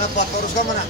Murat buat kurus kamu nak?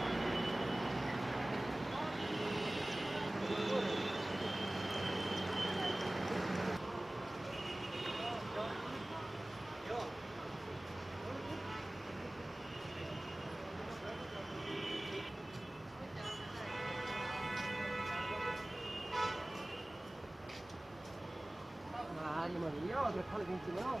Ó, já fala 20 não?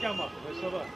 Chiama, questo va.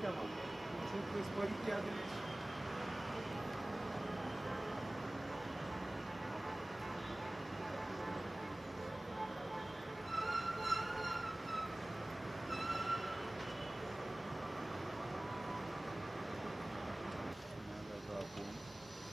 Chiama. Sempre sparichiate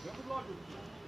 Geliyor çıkacağım. Başkanına badal çıkacağız. Sen hemen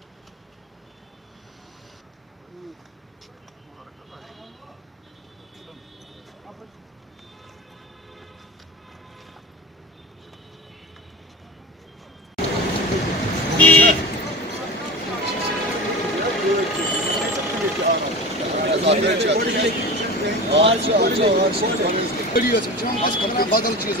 بدل چیز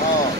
ہاں